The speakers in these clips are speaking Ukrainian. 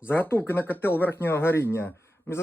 Заготовки на котел верхнього горіння. Ми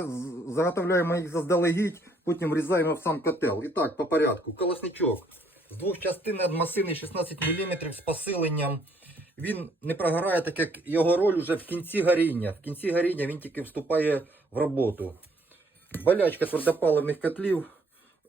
заготовляємо їх заздалегідь, потім врізаємо в сам котел. І так, по порядку. Колосничок. З двох частин масивний 16 мм з посиленням. Він не прогорає, так як його роль вже в кінці горіння. В кінці горіння він тільки вступає в роботу. Болячка твердопаливних котлів.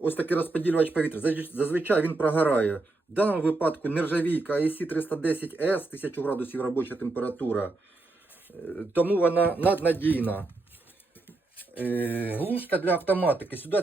Ось такий розподілювач повітря. Зазвичай він прогорає. В даному випадку нержавійка IC 310S, 1000 градусів робоча температура. Е, Тому вона наднадійна. Е, Глушка для автоматики. Сюди,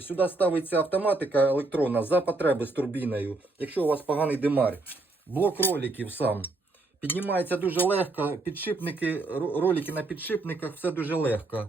сюди ставиться автоматика електронна за потреби з турбіною. Якщо у вас поганий димар. Блок роликів сам. Піднімається дуже легко. Підшипники, ро- ролики на підшипниках, все дуже легко.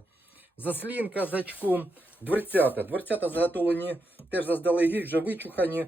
Заслінка з гачком. Дверцята. Дверцята заготовлені теж заздалегідь, вже вичухані.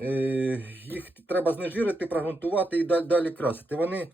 Е, їх треба знежирити, прогрунтувати і далі красити. Вони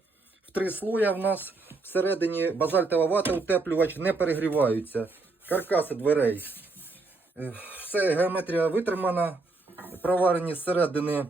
в три слоя в нас всередині базальтова вата, утеплювач не перегріваються. Каркаси дверей. Е, Все, геометрія витримана. Проварені зсередини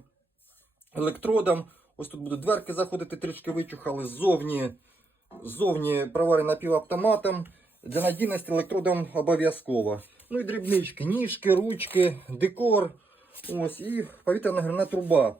електродом. Ось тут будуть дверки заходити, трішки вичухали. Ззовні, ззовні проварена півавтоматом. Для надійності електродом обов'язково. Ну і дрібнички, ніжки, ручки, декор. Ось, і повітряна грана труба.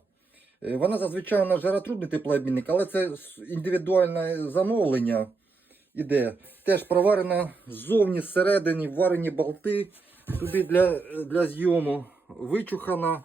Е, Вона зазвичай на жаротрубний теплообмінник, але це індивідуальне замовлення іде. Теж проварена ззовні, зсередині, варені болти. Туди для, для зйому вичухана.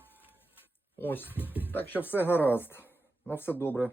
Ось. Так що все гаразд. На все добре.